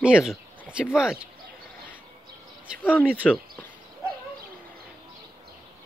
Mizu, ce faci? Ce faci, Mitsu?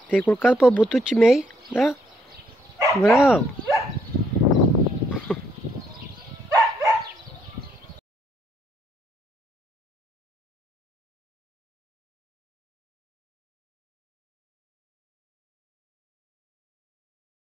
Te-ai culcat pe butucii mei? Né? Da? Bravo!